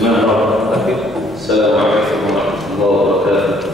من أراد السلام عليكم ورحمة الله وبركاته.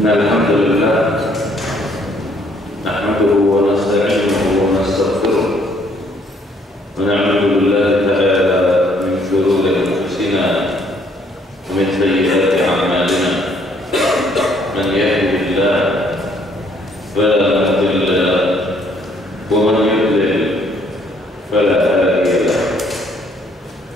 إن الحمد لله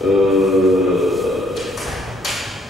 Eh,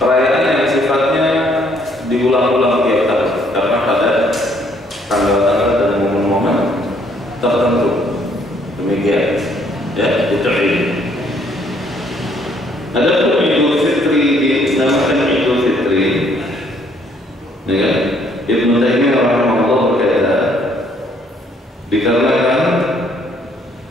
perayaan yang sifatnya diulang-ulang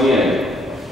situasinya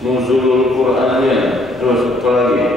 nuzulul Qurannya terus apa lagi?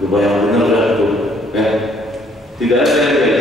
Udah banyak benar itu ya eh, tidak ada yang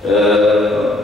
Eh,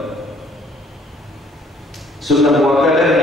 sunnah muakkadah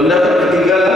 pendapat ketiga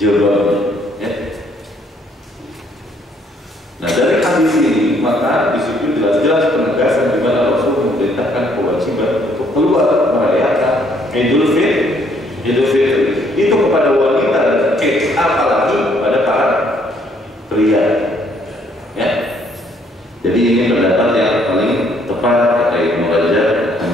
jilbabnya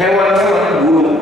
hewan-hewan burung.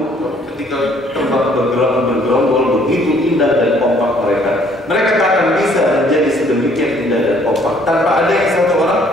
Ketika tempat bergerombol-bergerombol begitu indah dan kompak mereka. Mereka tak akan bisa menjadi sedemikian indah dan kompak. Tanpa ada yang satu orang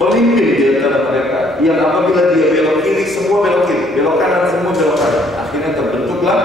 pemimpin di antara mereka yang apabila dia belok kiri semua belok kiri belok kanan semua belok kanan. Akhirnya terbentuklah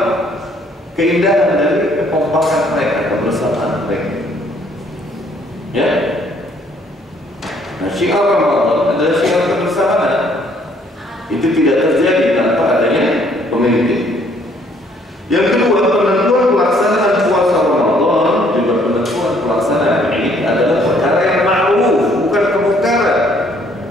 keindahan dari kekompakan mereka kebersamaan mereka.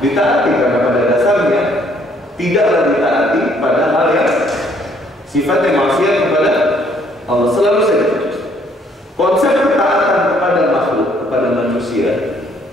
Ditaati karena pada dasarnya tidaklah ditaati pada hal yang sifatnya maksiat kepada Allah selalu saja. Konsep ketaatan kepada makhluk, kepada manusia,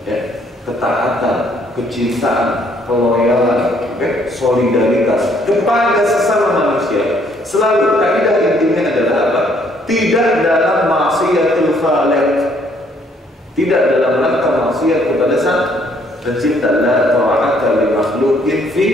ya, ketaatan, kecintaan, keloyalan, ya, solidaritas kepada sesama manusia selalu kaidah intinya adalah apa? Tidak dalam maksiat. Tidak dalam rangka maksiat kepada satu pencipta la ta'ata li makhlukin fi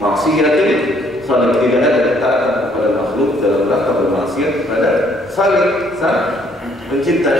maksiatin khalik tidak ada ketaatan kepada makhluk dalam rangka bermaksiat kepada khalik sang pencipta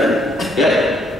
ya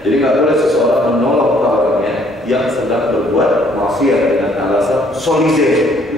jadi nggak boleh seseorang menolong orangnya yang sedang berbuat maksiat dengan alasan solider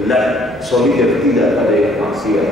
la solider tidak ada yang maksiat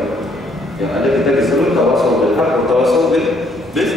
yang ada kita disuruh tawasul bil haq wa tawasul bil bis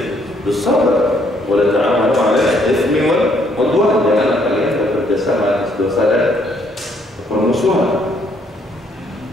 bisabr wa la ta'amalu 'ala al-ithmi wal 'udwan jangan kerjasama atas dosa dan permusuhan.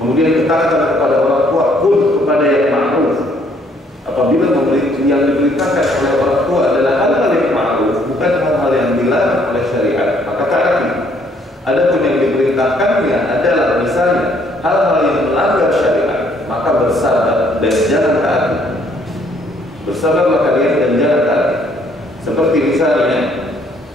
Kemudian ketakutan kepada orang kuat pun kepada yang ma'ruf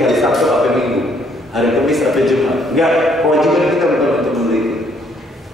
hari Sabtu apa Minggu, hari Kamis apa Jumat. Enggak, kewajiban kita bukan untuk meneliti.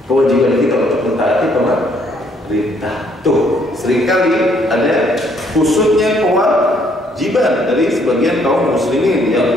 Kewajiban kita untuk mentaati pemerintah. Tuh, sering kali ada khususnya kewajiban dari sebagian kaum muslimin yang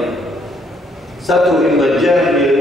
satu imam jahil,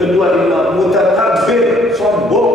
kedua imam mutakabir, sombong,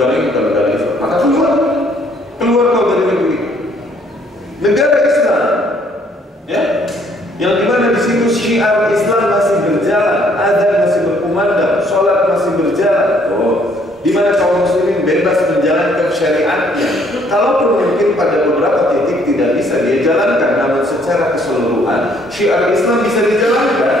Kalaupun mungkin pada beberapa titik tidak bisa dia jalankan, namun secara keseluruhan syiar Islam bisa dijalankan.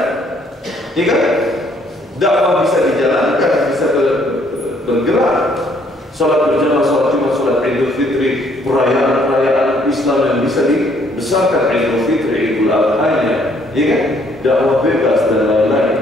Ya? Dakwah bisa dijalankan, bisa bergerak. sholat berjamaah, sholat Jumat, sholat Idul Fitri, perayaan-perayaan Islam yang bisa dibesarkan Idul Fitri, Idul Adha-nya, ya kan? Dakwah bebas dan lain-lain.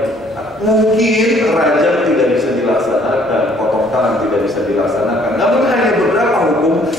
Mungkin rajam tidak bisa dilaksanakan, potong tangan tidak bisa dilaksanakan, namun hanya beberapa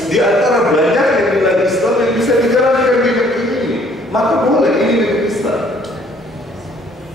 di antara banyaknya nilai Islam yang bisa dijalankan di negeri ini maka boleh ini negeri Islam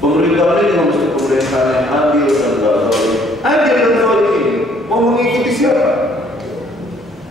pemerintahan ini harus pemerintahan yang adil dan berdoa. adil dan berdoa ini mau mengikuti siapa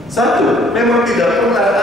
satu memang tidak pernah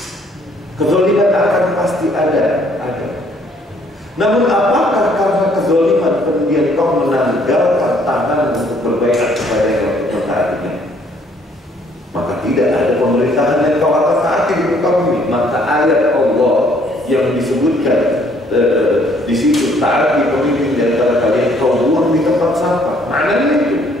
di situ taat di pemimpin di antara kalian kau buang di tempat sampah. Mana itu?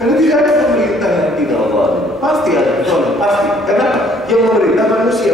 Karena tidak ada pemerintah yang tidak Allah pasti ada zalim pasti. Karena yang pemerintah manusia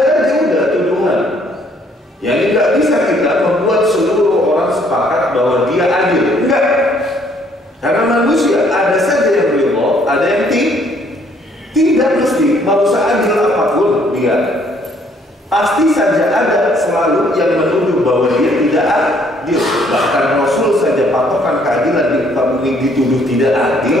dituduh tidak adil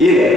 iya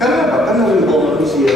Kenapa? Karena ridho manusia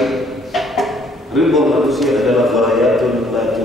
Ridho manusia adalah ghayatun la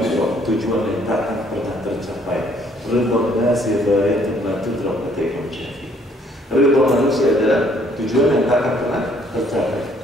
Tujuan yang tak akan pernah tercapai Ridho nasi ghayatun la tudrak Kata Imam Syafi'i manusia adalah tujuan yang tak akan pernah tercapai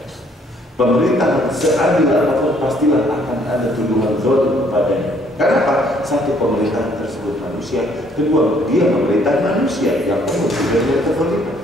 Pemerintah seadil apa pun pastilah akan ada tuduhan zalim kepadanya. Kenapa? Satu pemerintah tersebut manusia, kedua dia memerintah manusia yang penuh dengan kezaliman.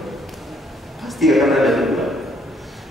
Pasti akan ada tuduhan.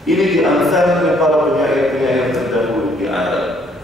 Ini di antara para penyair-penyair terdahulu di Arab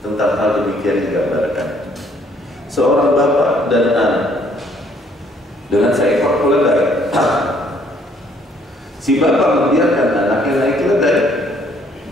tentang hal demikian digambarkan. Seorang bapak dan anak dengan seekor keledai. Si bapak membiarkan anaknya naik keledai.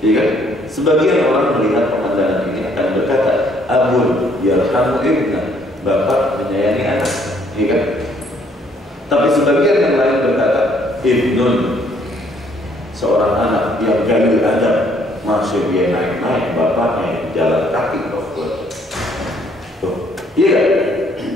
Kan? Sebagian orang melihat pemandangan ini akan berkata, Abun, yarhamu ibna, bapak menyayangi anak. Iya kan? Tapi sebagian yang lain berkata, Ibnun, seorang anak yang galil adab, masih dia naik-naik, bapaknya jalan kaki Tuh. Iya,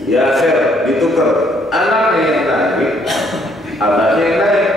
ya fair, ditukar. Anaknya yang naik, abahnya yang naik.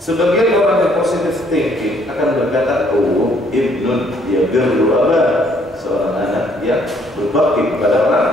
Sebagian orang yang positive thinking akan berkata, oh, ibnun ya birru abah, seorang anak yang berbakti kepada orang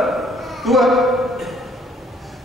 tua.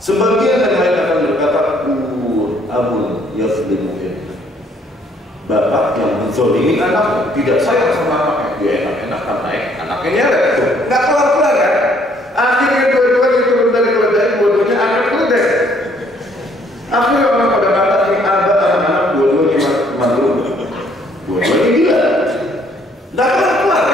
Sebagian yang lain akan berkata, uh, abun yazlimu ibnu. Bapak yang menzolimi anak tidak sayang sama anaknya, dia enak-enak kan naik, anaknya nyeret tuh, nggak kelar-kelar kan? Akhirnya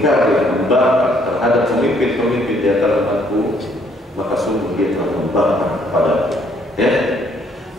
mengingkari, membakar terhadap pemimpin-pemimpin di antara umatku, maka sungguh dia telah membakar kepada ya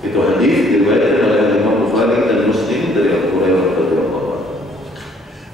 itu hadis diriwayatkan oleh Imam Bukhari dan Muslim dari Abu Hurairah radhiyallahu anhu.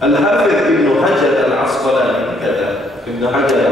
Al Hafidh Ibnu Hajar Al Asqalani kata Ibnu Hajar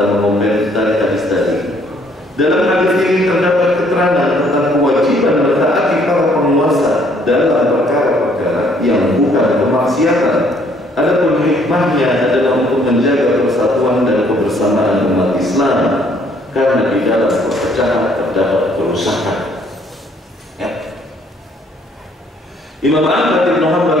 Ahmad bin Hanbal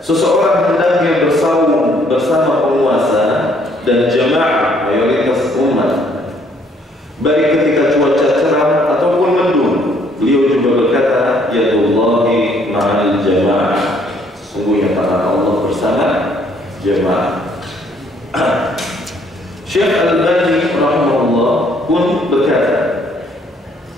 seseorang hendaknya bersaung bersama penguasa dan jemaah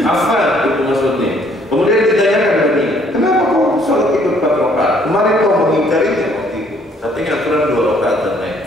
apa itu maksudnya? Kemudian ditanyakan lagi kenapa kau sholat ikut empat rakaat? Kemarin kau mengingkarinya waktu itu. Katanya aturan dua rakaat dan lain.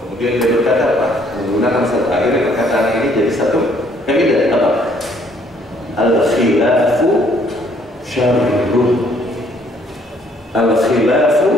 Kemudian dia berkata apa menggunakan satu akhirnya perkataan ini jadi satu kaidah. Apa? Al khilafu syarrun. Al khilafu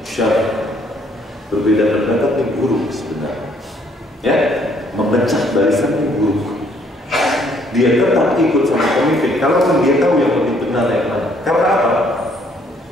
syarrun. Berbeda pendapat ini buruk sebenarnya. Ya memecah barisan ini buruk dia tetap ikut sama pemimpin kalaupun dia tahu yang lebih benar yang mana karena apa?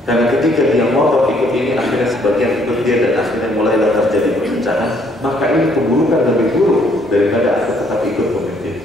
Karena ketika dia ngotot ikut ini akhirnya sebagian ikut dia dan akhirnya mulailah terjadi perpecahan maka ini keburukan lebih buruk daripada aku tetap ikut pemimpin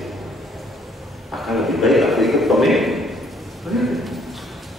akan lebih baik aku ikut pemimpin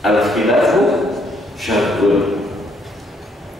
al khilafu syarrun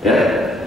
ya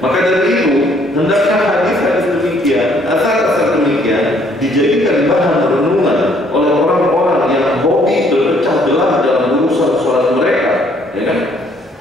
maka dari itu hendaknya hadis-hadis demikian asal-asal demikian dijadikan bahan renungan oleh orang-orang yang hobi berpecah belah dalam urusan sholat mereka ya kan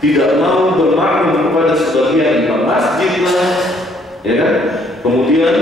tidak mau bermakmum kepada sebagian imam masjid lah ya kan kemudian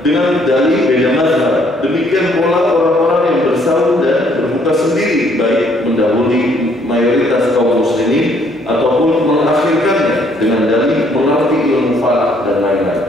dengan dalih beda mazhab demikian pula orang-orang yang bersaud dan berbuka sendiri baik mendahului mayoritas kaum muslimin ataupun mengakhirkannya dengan dalih mengerti ilmu falak dan lain-lain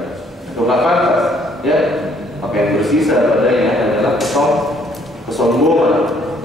itu nggak pantas ya maka yang bersisa padanya adalah kesom kesombongan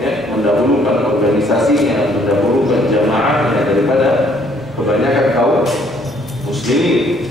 ya mendahulukan organisasinya mendahulukan jamaahnya daripada kebanyakan kaum muslimin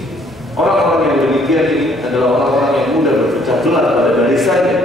orang-orang yang demikian ini adalah orang-orang yang mudah berpecah belah pada barisannya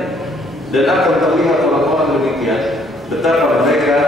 dan akan terlihat orang-orang demikian betapa mereka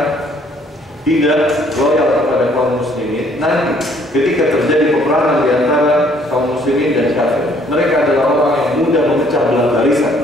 tidak loyal kepada kaum muslimin nanti ketika terjadi peperangan di antara kaum muslimin dan kafir mereka adalah orang yang mudah memecah belah barisan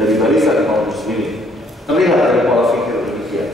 dari barisan kaum muslimin terlihat dari pola pikir demikian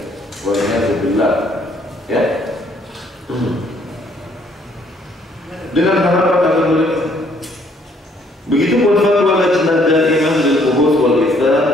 waliyadzubillah ya dengan harapan akan begitu pun fatwa lajnah daimah lil qubus wal iftar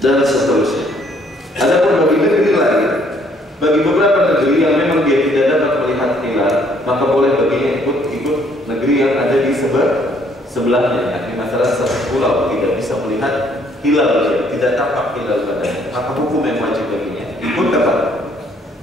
dan seterusnya Adapun bagi negeri lain, bagi beberapa negeri yang memang dia tidak dapat melihat hilal, maka boleh baginya ikut ikut negeri yang ada di sebelah sebelahnya. Yakni masalah satu pulau tidak bisa melihat hilal, tidak tampak hilal padanya. Maka hukum yang wajib baginya ikut apa?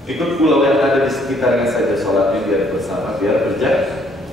Ikut pulau yang ada di sekitarnya saja sholatnya biar bersama, biar kerja,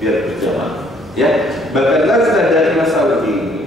biar berjamaah. Ya, bahkan Lazna dari Saudi ini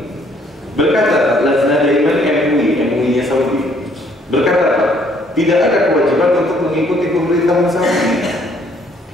berkata Lazna dari MUI, MUI-nya Saudi berkata? Tidak ada kewajiban untuk mengikuti pemerintahan Saudi.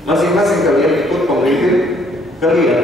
Masing-masing kalian ikut pemimpin kalian.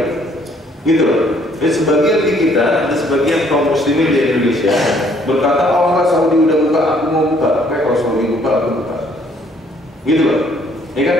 Gitu loh. Jadi sebagian di kita, ada sebagian kaum muslimin di Indonesia berkata, oh enggak Saudi udah buka, aku mau buka. Kayak kalau Saudi buka, aku buka. Gitu loh. Ya kan?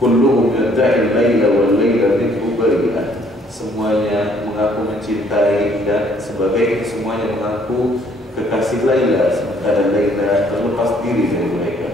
Kulluhum yadda'i layla wal layla bari'ah. Semuanya mengaku mencintai dan sebagai semuanya mengaku kekasih Laila sementara Laila terlepas diri dari mereka.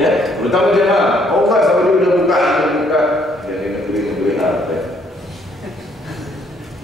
Ya, terutama jemaah. Oh enggak, Saudi udah buka, udah buka. Jadi negeri-negeri apa?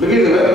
Begitu kan?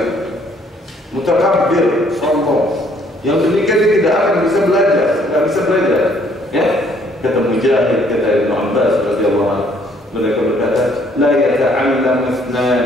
Mutakabir, sombong. Yang demikian dia tidak akan bisa belajar, tidak bisa belajar. Ya, kata Mujahid, kata Ibn Abbas radhiyallahu anhu. Mereka berkata, la yata'allam ithnan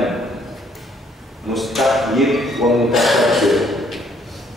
mustahyid wa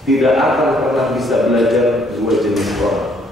tidak akan pernah bisa belajar dua jenis orang.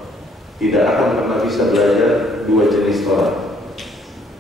Tidak akan pernah bisa belajar dua jenis orang.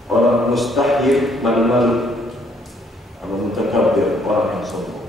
Orang mustahil malu-malu sama mutakabbir, orang yang sombong.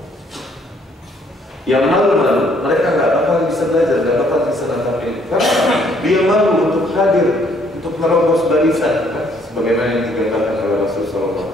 Yang malu-malu, mereka nggak bakal bisa belajar, nggak bakal bisa nangkap ini. Karena dia malu untuk hadir, untuk merobos barisan, kan? sebagaimana yang digambarkan oleh Rasulullah.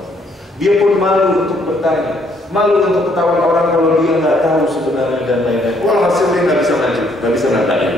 Dia pun malu untuk bertanya, malu untuk ketahuan orang kalau dia nggak tahu sebenarnya dan lain-lain. Wah hasil dia nggak bisa maju, nggak bisa nantangin.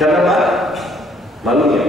Karena apa? Malunya.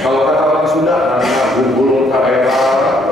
Kalau kata orang Sunda, karena gulung karera,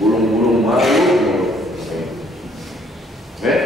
Burung-burung malu mulu. Eh?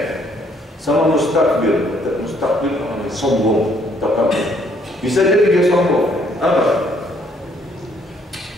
Sama mustakbir. Mustakbir namanya sombong, takabur. Bisa jadi dia sombong. Apa?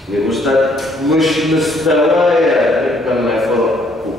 Ini Ustaz, mush mustawaya bukan levelku.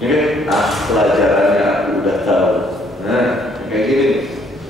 Ini ya kan? ah pelajarannya aku udah tahu. Nah, kayak gini.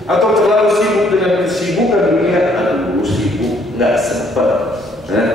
Atau terlalu sibuk dengan kesibukan dunia, aduh sibuk nggak sempat. Nah,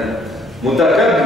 mutakan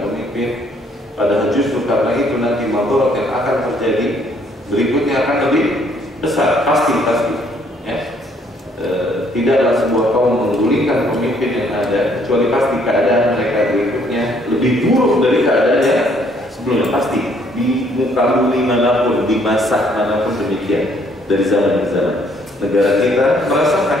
lebih buruk dari keadaan yang sebelumnya. Pasti di muka bumi mana pun di masa mana pun demikian dari zaman ke zaman negara kita merasakan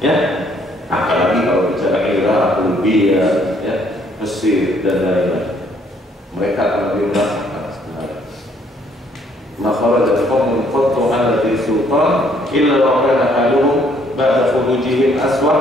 ya. Apalagi kalau bicara Irak, Libya, ya, Mesir dan lain-lain. Mereka akan lebih merasakan sebenarnya. Makhluk dan kaum qattu ala di sultan illa wa kana ba'da furujihim aswa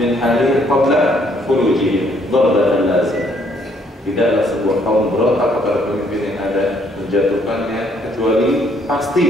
min halihim qabla khurujihim dardan lazim tidaklah sebuah kaum berontak kepada pemimpin yang ada menjatuhkannya kecuali pasti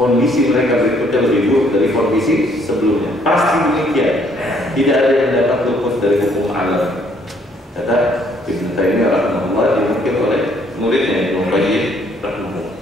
kondisi mereka berikutnya lebih buruk dari kondisi sebelumnya. Pasti demikian. Tidak ada yang dapat luput dari hukum alam. Kata Ibn adalah rahimahullah dimungkin oleh muridnya Ibn Qayyim rahmatullah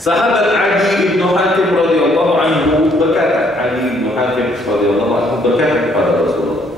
sahabat Adi Ibn Hatim radhiyallahu anhu berkata Adi Ibn Hatim radhiyallahu anhu berkata kepada Rasulullah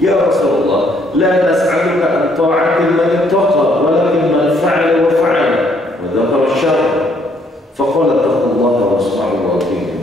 ya لا نسألك عن طاعة من اتقى ولكن من فعل وفعل وذكر الشر فقال اتقوا الله واسمعوا واطيعوا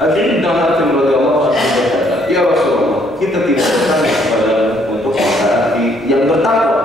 أبي بن حاتم رضي الله عنه berkata, Ya Rasulullah, kita tidak akan kepada untuk mentaati yang bertakwa.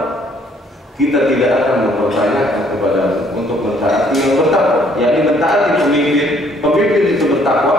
Kita tidak akan mempertanyakan kepada untuk mentaati yang bertakwa, yakni mentaati pemimpin. Pemimpin itu bertakwa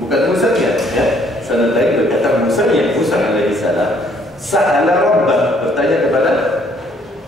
bukan Musa nya ya. Sana lain berkata Musa nya Musa alaihissalam Sa'ala Rabbah. Bertanya kepada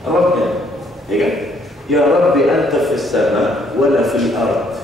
Rabbnya. Ya kan? Ya Rabbi anta fis sama wala fil ard.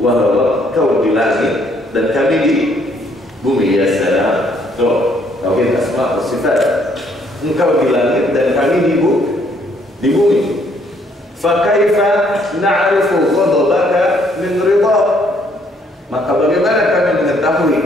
Wahwa kau di langit dan kami di bumi. Ya salam. Tuh tauhid asma wa sifat. Engkau di langit dan kami di bumi di bumi. Fakaifa na'rifu ghadabaka min ridha? Maka bagaimana kami mengetahui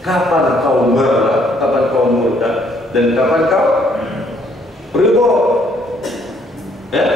kapan kau marah kapan kau murka dan kapan kau ridha ya?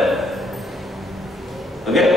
Oke okay?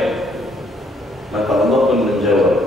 Maka Allah pun menjawab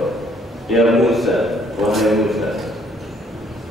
Ya Musa Wahai Musa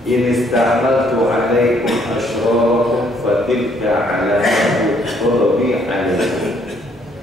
In istamaltu alaikum asyrarakum Fatilka alamatu Qurbi alaikum.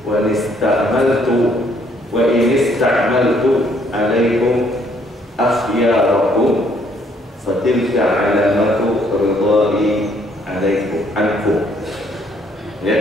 Wa istamaltu Wa in istamaltu alaikum Akhyarakum Fatilka alamatu Ridai alaikum Ankum Ya.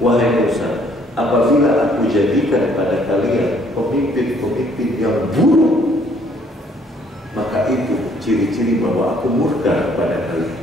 Wahai Musa apabila aku jadikan pada kalian pemimpin-pemimpin yang buruk maka itu ciri-ciri bahwa aku murka kepada kalian.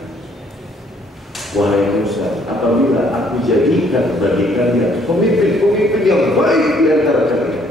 Wahai Musa apabila aku jadikan bagi kalian pemimpin-pemimpin yang baik di antara kalian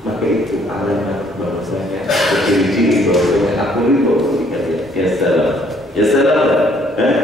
maka itu alamat bahwasanya ciri-ciri bahwasanya aku ridho bagi kalian ya salam ya salam eh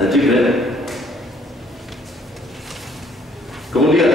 Ajib ya Kemudian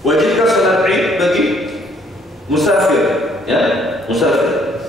wajibkah salat Id bagi musafir? Ya, musafir.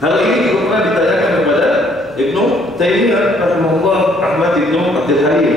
Hal ini juga pernah ditanyakan kepada Ibnu Taimiyah rahimahullah Ahmad Ibnu Abdul Halim.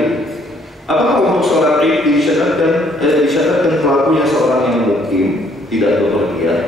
Apakah untuk salat Id disyaratkan eh, disyaratkan pelakunya seorang yang mungkin tidak bepergian?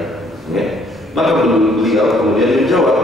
Ya. Maka beliau kemudian menjawab,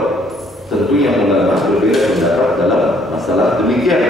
tentunya ulama berbeda pendapat dalam masalah demikian.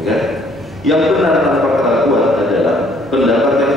Ya. Yang benar tanpa keraguan adalah pendapat yang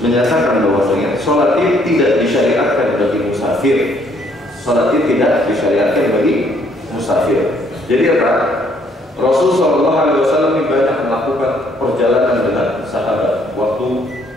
menyatakan bahwasanya sholat id tidak disyariatkan bagi musafir. Sholat id tidak disyariatkan bagi musafir. Jadi apa? Rasul Shallallahu Alaihi Wasallam banyak melakukan perjalanan dengan sahabat waktu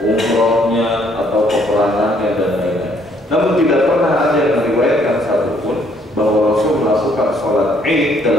umrohnya atau peperangannya dan lain-lain. Namun tidak pernah ada yang meriwayatkan satupun bahwa Rasul melakukan sholat id dalam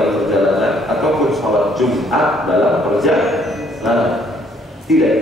dalam perjalanan. Nah, tidak.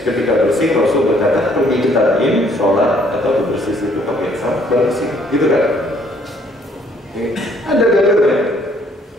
Ketika bersih, Rasul berkata, pergi tarim, sholat, atau bersih itu pakai sama bersih. Gitu kan? ada ada ya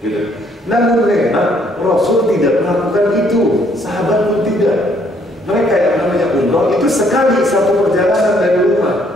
Gitu. Namun mereka Rasul tidak melakukan itu, sahabat pun tidak. Mereka yang namanya umroh itu sekali satu perjalanan dari rumah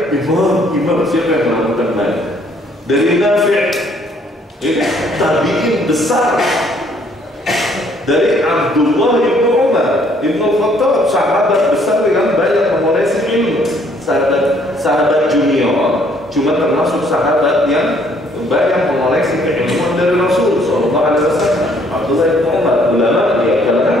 cuma termasuk sahabat yang banyak mengoleksi keilmuan dari Rasul Sallallahu Alaihi Wasallam. Abdullah bin Umar ulama dia kalangan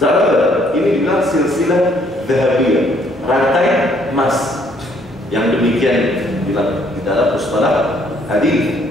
sahabat ini dibilang silsilah dahabiyah rantai emas. Yang demikian di dalam mustalah hadis.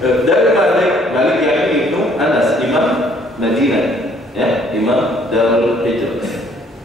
Eh, dari Malik Malik yang ini itu Anas Imam Madinah ya Imam Darul Hijrah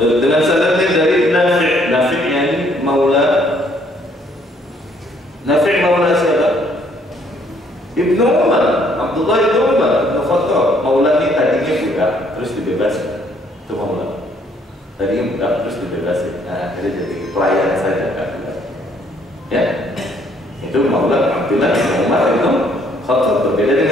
eh, dengan sanadnya dari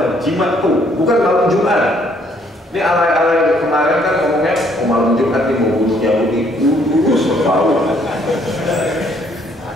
Afwan, jimatku, bukan malam Jumat. Ini alay-alay kemarin kan ngomongnya oh, malam Jumat ini mau bunuh Yahudi. Dulu tahu.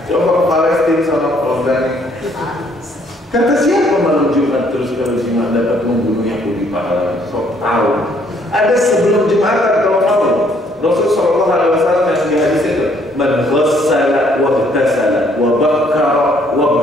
Coba ke Palestina sama Jordan. Kata siapa malam Jumat terus kalau Jumat dapat membunuh Yahudi pahala? So tahu. Ada sebelum Jumatan kalau mau. Rasul Shallallahu Alaihi Wasallam yang di hadis itu, man ghassala wa ihtasala wa bakkara wa?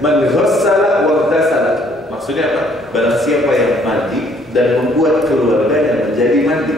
Man ghassala wa ihtasala. Maksudnya apa? Barang siapa yang mandi dan membuat keluarganya menjadi mandi.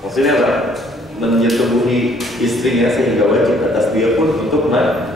Maksudnya apa? Menyetubuhi istrinya sehingga wajib atas dia pun untuk mandi.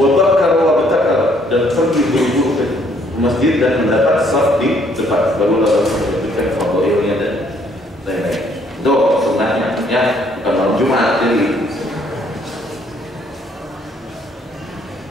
Wa btakara dan pergi buru-buru ke masjid dan mendapat saf di depan. Baru lalu menyebutkan fadilnya dan lain-lain. Itu sunnahnya, ya bukan malam Jumat jadi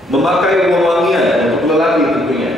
memakai wewangian lelaki tentunya,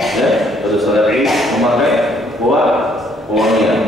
ya pada salat Id memakai wewangian,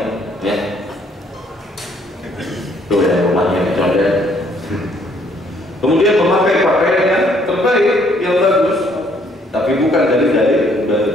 ya. Tuh ya rumahnya contohnya. Kemudian memakai pakaian yang terbaik, yang bagus, tapi bukan dari dari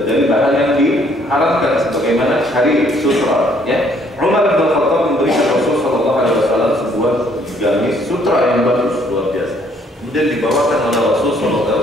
dari bahan yang diharamkan sebagaimana hari sutra, ya. Umar bin Khattab memberikan Rasul Shallallahu Alaihi Wasallam sebuah gamis sutra yang bagus luar biasa. Kemudian dibawakan oleh Rasul Shallallahu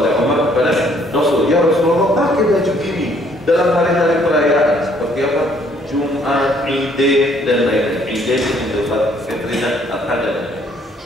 kepada Rasul, ya Rasulullah pakai baju ini dalam hari-hari perayaan seperti apa? Jumat, Idin dan lain-lain. Idin Idul Fitri dan Adha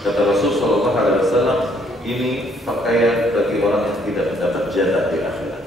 kata Rasul Shallallahu Alaihi Wasallam ini pakaian bagi orang yang tidak mendapat jatah di akhirat.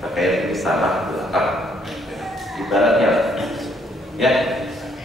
Pakaian ini salah belakang. Ibaratnya, ya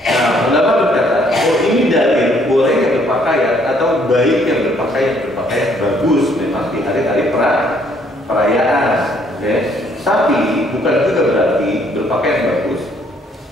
Nah, ulama berkata, oh ini dalil bolehnya berpakaian atau baiknya berpakaian berpakaian bagus memang di hari-hari pra, perayaan, oke? Tapi bukan juga berarti berpakaian bagus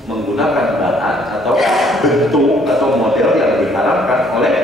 menggunakan bahan atau bentuk atau model yang diharamkan oleh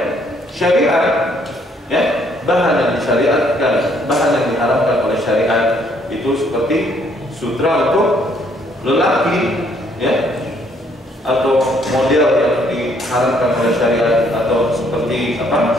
syariat, ya? Bahan yang disyariatkan, bahan yang diharamkan oleh syariat itu seperti sutra untuk lelaki, ya? atau model yang diharapkan oleh syariat atau seperti apa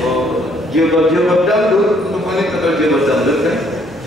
oh, jilbab-jilbab dangdut untuk wanita atau jilbab dangdut kan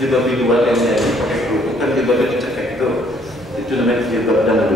jilbab biduan yang nyanyi pakai kerudung kan jilbabnya dicekek itu. Itu namanya jilbab dangdut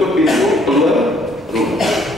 sejak nutup pintu keluar rumah.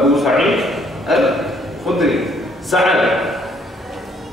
أبو سعيد الخدري سعد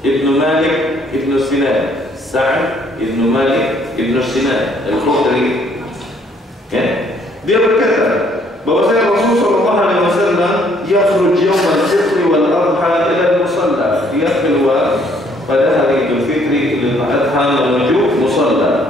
ابن مالك ابن سنان سعد ابن مالك ابن سنان الخدري. إيه؟ دي بكذا بوزع الرسول صلى الله عليه وسلم يخرج يوم الفطر والأضحى إلى المصلى يدخل فذهب هذه الفطر للأضحى والنجوم مصلى.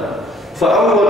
فأول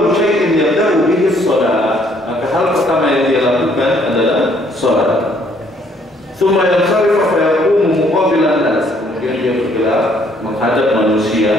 Thumma yansarif fa yaqumu muqabila nas. Kemudian dia bergerak menghadap manusia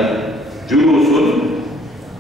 julusun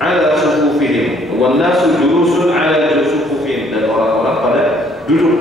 ala sufufihim wan nasu julusun ala sufufihim dan orang-orang pada duduk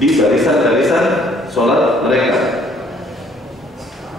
di barisan-barisan salat mereka.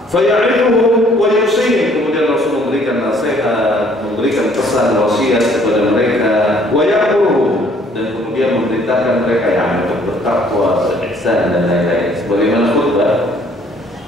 Faya'iduhum wa yusihim kemudian Rasul memberikan nasihat, memberikan pesan wasiat kepada mereka, wa ya'muruhum dan kemudian memerintahkan mereka yang untuk bertakwa, berihsan dan lain-lain. Sebagaimana khutbah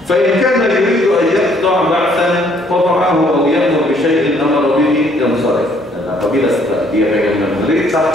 فإن كان يريد أن يقطع بعثا قطعه أو يأمر بشيء أمر به ينصرف dan apabila dia pengen memerintah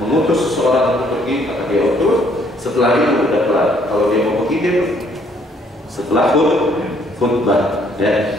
mengutus seseorang untuk pergi maka dia utus setelah itu udah kelar kalau dia mau pergi dia setelah khut khutbah ya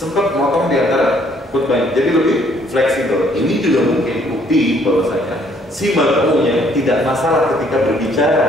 Sempat motong di antara khutbah, jadi lebih fleksibel. Ini juga mungkin bukti bahwasanya si makmumnya tidak masalah ketika berbicara,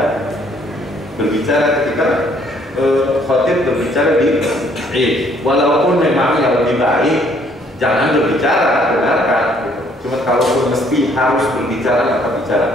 berbicara ketika uh, khotib berbicara di eh, walaupun memang yang lebih baik jangan berbicara dengarkan gitu. cuma kalau mesti harus berbicara maka bicara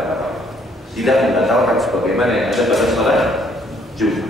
tidak membatalkan sebagaimana yang ada pada sholat Jumat.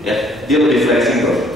Ya dia lebih fleksibel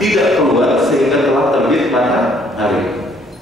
tidak keluar sehingga telah terbit matahari.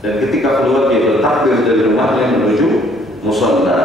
Dan ketika keluar dia bertakbir dari rumahnya menuju musola.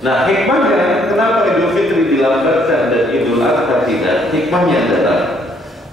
Nah hikmahnya kenapa Idul Fitri dilambatkan dan Idul Adha tidak? Hikmahnya adalah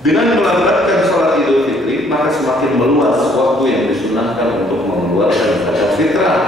dengan melambatkan sholat Idul Fitri maka semakin meluas waktu yang disunahkan untuk mengeluarkan zakat fitrah.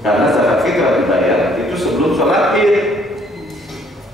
Karena zakat fitrah dibayar itu sebelum sholat id,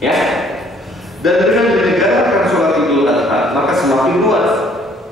ya. Dan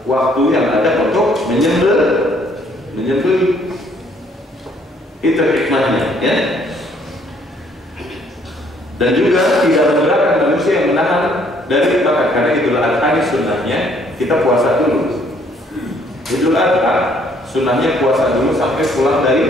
waktu yang ada untuk menyembel menyembeli itu hikmahnya ya. Dan juga tidak menggerakkan manusia yang menahan dari makan karena itulah adha ini sunnahnya kita puasa dulu. Idul adha sunnahnya puasa dulu sampai pulang dari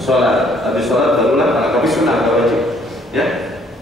sholat. Habis sholat barulah ah, Tapi sunnah nggak wajib ya.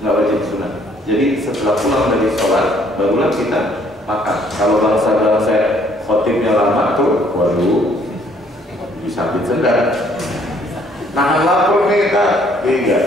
Nggak wajib sunnah. Jadi setelah pulang dari sholat barulah kita makan. Kalau bangsa-bangsa khotibnya lama tuh, waduh, bisa sendal. Nahan lapar nih kak, iya.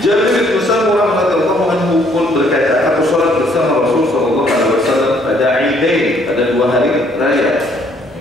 Jabir bin Samurah radhiyallahu anhu pun berkata, aku sholat bersama Rasul sallallahu alaihi wasallam pada Idain, pada dua hari raya.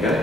Ya.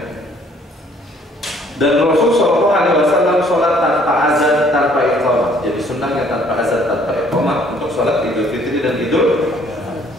Dan Rasul sallallahu alaihi wasallam sholat tanpa azan, tanpa iqamah. Jadi sunnahnya tanpa azan, tanpa iqamah untuk sholat Idul Fitri dan Idul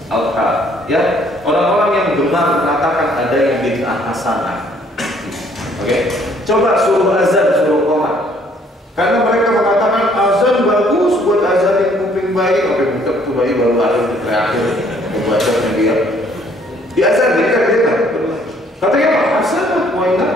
Adha. Ya, orang-orang yang gemar mengatakan ada yang hasanah. Oke, coba suruh azan, suruh iqamah. Karena mereka mengatakan azan bagus buat azan yang kuping bayi, oke buka tuh bayi baru di terakhir membaca dia. Di azan dia kan dia. Katanya apa? Hasan why not?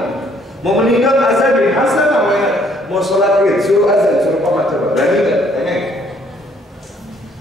Mau meninggal azan di hasan not? Mau sholat suruh azan suruh komat coba berani nggak?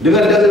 Dengan dalil